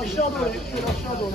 Aşağı doğru, şöyle aşağı doğru.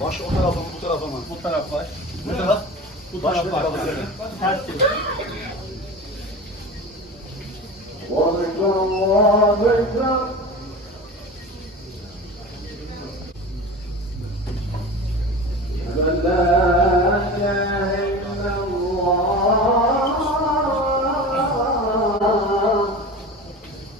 Baş o tarafa mı bu tarafa mı? Bu taraf var. Bu taraf. Bu Baş taraf ve var. kaldır. Ters çevir.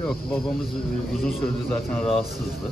Yok babamız uzun süredir zaten rahatsızdı.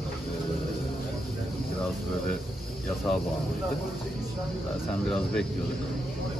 Biraz böyle yatağa bağımlıydı. Zaten biraz bekliyorduk.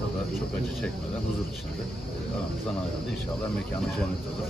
O da çok acı çekmeden huzur içinde aramızdan ayrıldı. İnşallah mekanı cennet olur.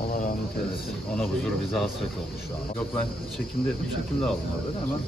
Allah rahmet eylesin. Ona huzur bize hasret oldu şu an. Yok ben çekimdeydim. Çekimde aldım haberi hemen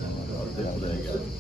buraya geldim.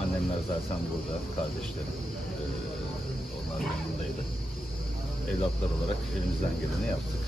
Annemler zaten burada, kardeşlerim. Ee, onlar yanındaydı. Evlatlar olarak elimizden geleni yaptık.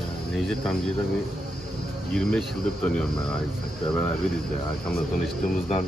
Yani Necdet amcayı da bir 25 yıldır tanıyorum ben Aysak'la beraberiz de. Hakan'la tanıştığımızdan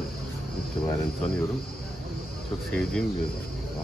itibaren tanıyorum. Çok sevdiğim bir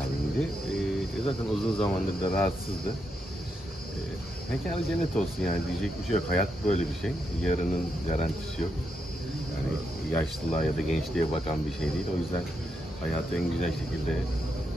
abimdi. Ee, zaten uzun zamandır da rahatsızdı. Ee, mekanı cennet olsun yani diyecek bir şey yok. Hayat böyle bir şey. Yarının garantisi yok. Yani yaşlılığa ya da gençliğe bakan bir şey değil. O yüzden hayatı en güzel şekilde,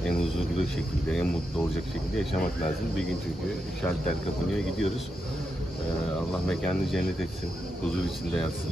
en huzurlu şekilde, en mutlu olacak şekilde yaşamak lazım. Bir gün çünkü şalter kapanıyor, gidiyoruz. Ee, Allah mekanını cennet etsin, huzur içinde yatsın.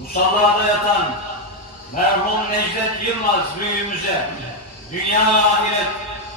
Musallada yatan merhum Necdet Yılmaz büyüğümüze dünya ve ahiret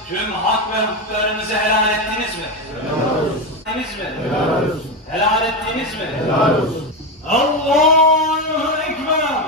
tüm hak ve hukuklarınızı helal ettiniz mi? Helal olsun. Ettiniz mi? Helal olsun. Helal ettiniz mi? Helal olsun. Allahu Ekber.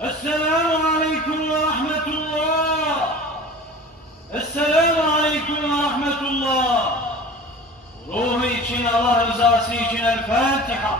Esselamu Aleyküm ve Rahmetullah. Esselamu Aleyküm ve Rahmetullah. Ruhu için Allah rızası için El Fatiha.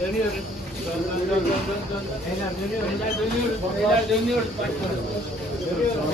Dönüyoruz. Dön, dön, dön, dön, dön. Beyler dönüyoruz. Beyler dönüyoruz. Beyler dönüyoruz. Başkanım. Dönüyoruz.